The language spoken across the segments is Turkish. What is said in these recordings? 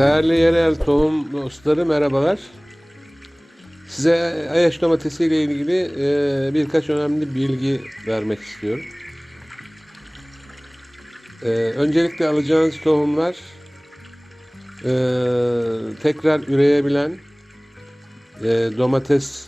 Değerli yerel tohum dostları merhabalar. Size Ayaş domatesi ile ilgili e, birkaç önemli bilgi vermek istiyorum. E, öncelikle alacağınız tohumlar e, tekrar üreyebilen e, domates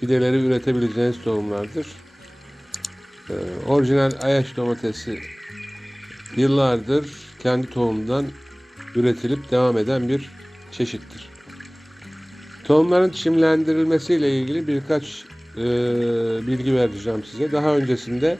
fideleri üretebileceğiniz tohumlardır. E, orijinal Ayaş domatesi yıllardır kendi tohumundan üretilip devam eden bir çeşittir. Tohumların çimlendirilmesiyle ilgili birkaç e, bilgi vereceğim size. Daha öncesinde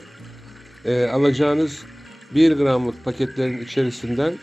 e, alacağınız 1 gramlık paketlerin içerisinden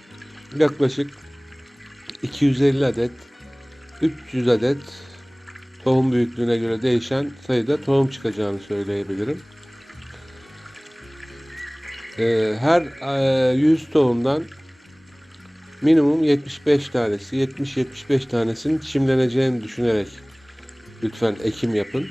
yaklaşık 250 adet 300 adet tohum büyüklüğüne göre değişen sayıda tohum çıkacağını söyleyebilirim. E, her e, 100 tohumdan minimum 75 tanesi, 70-75 tanesinin çimleneceğini düşünerek lütfen ekim yapın.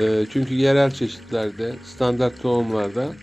E, çünkü yerel çeşitlerde, standart tohumlarda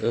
e,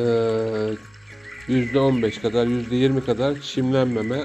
%15 kadar, %20 kadar çimlenmeme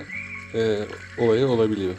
e, olayı olabiliyor.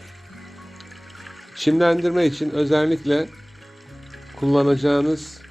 Çimlendirme için özellikle kullanacağınız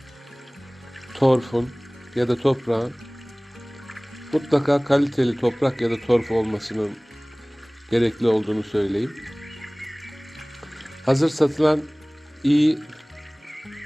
torfun ya da toprağın mutlaka kaliteli toprak ya da torf olmasının gerekli olduğunu söyleyeyim. Hazır satılan iyi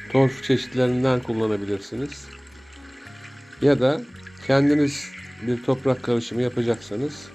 torf çeşitlerinden kullanabilirsiniz. Ya da kendiniz bir toprak karışımı yapacaksanız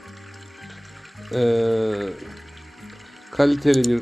eee, kaliteli bir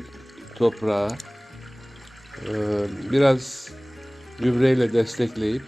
toprağa eee, biraz gübreyle destekleyip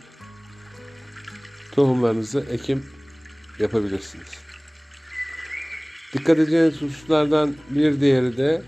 tohumlarınızı ekim yapabilirsiniz. Dikkat edeceğiniz hususlardan bir diğeri de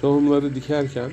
tohumları dikerken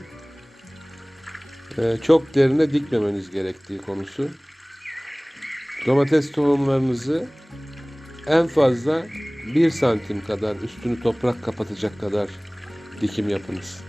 e, çok derine dikmemeniz gerektiği konusu. Domates tohumlarınızı en fazla 1 santim kadar üstünü toprak kapatacak kadar dikim yapınız.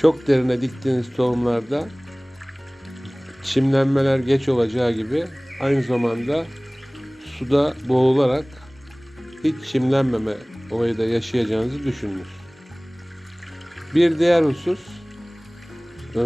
Çok derine diktiğiniz tohumlarda çimlenmeler geç olacağı gibi aynı zamanda suda boğularak hiç çimlenmeme olayı da yaşayacağınızı düşününüz. Bir diğer husus e,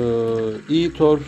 iyi torf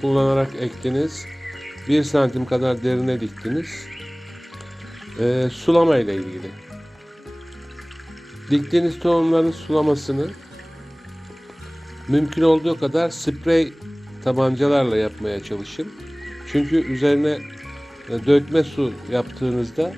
kullanarak ektiniz. 1 santim kadar derine diktiniz. E, sulama ile ilgili. Diktiğiniz tohumların sulamasını mümkün olduğu kadar sprey tabancalarla yapmaya çalışın. Çünkü üzerine e, dökme su yaptığınızda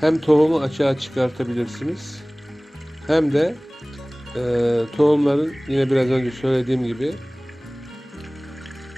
hem tohumu açığa çıkartabilirsiniz hem de e, tohumların yine biraz önce söylediğim gibi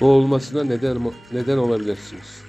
boğulmasına neden neden olabilirsiniz.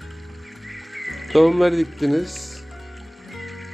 Tohumları diktiniz.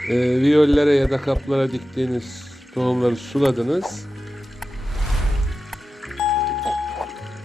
E, viyollere ya da kaplara diktiğiniz tohumları suladınız.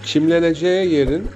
Çimleneceği yerin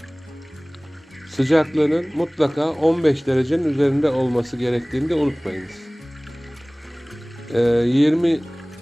sıcaklığının mutlaka 15 derecenin üzerinde olması gerektiğini de unutmayınız. Ee,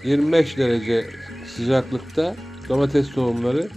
20-25 derece sıcaklıkta domates tohumları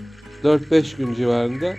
4-5 gün civarında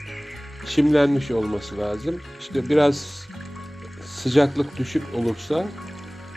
çimlenmiş olması lazım. İşte biraz sıcaklık düşük olursa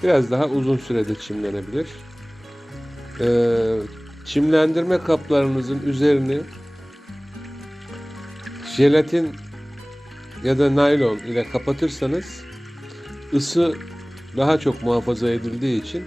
biraz daha uzun sürede çimlenebilir. Ee, çimlendirme kaplarınızın üzerini jelatin ya da naylon ile kapatırsanız ısı daha çok muhafaza edildiği için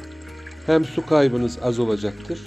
hem su kaybınız az olacaktır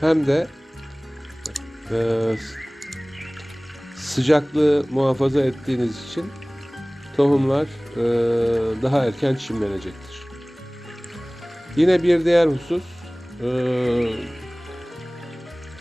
hem de e, sıcaklığı muhafaza ettiğiniz için tohumlar e, daha erken çimlenecektir. Yine bir diğer husus e,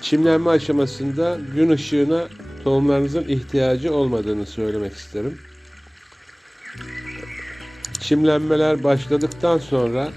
çimlenme aşamasında gün ışığına tohumlarınızın ihtiyacı olmadığını söylemek isterim. Çimlenmeler başladıktan sonra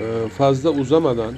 e, fazla uzamadan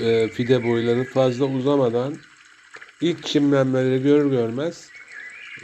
e, fide boyları fazla uzamadan ilk çimlenmeleri görür görmez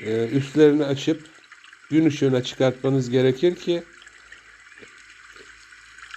e, üstlerini açıp gün ışığına çıkartmanız gerekir ki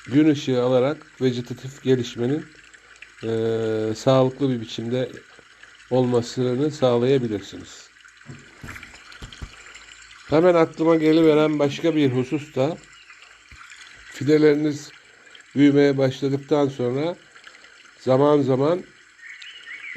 gün ışığı alarak vegetatif gelişmenin sağlıklı bir biçimde olmasını sağlayabilirsiniz. Hemen aklıma geliveren başka bir husus da Fideleriniz büyümeye başladıktan sonra zaman zaman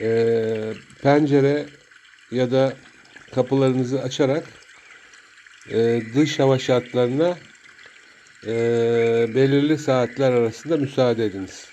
eee, pencere ya da kapılarınızı açarak eee, dış hava şartlarına eee, belirli saatler arasında müsaade ediniz.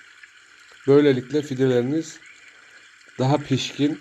Böylelikle fideleriniz daha pişkin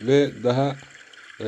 ve daha eee,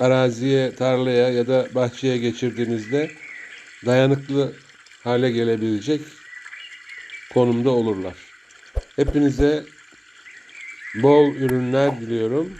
araziye, tarlaya ya da bahçeye geçirdiğinizde dayanıklı hale gelebilecek konumda olurlar. Hepinize bol ürünler diliyorum.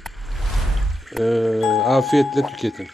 Eee, afiyetle tüketin.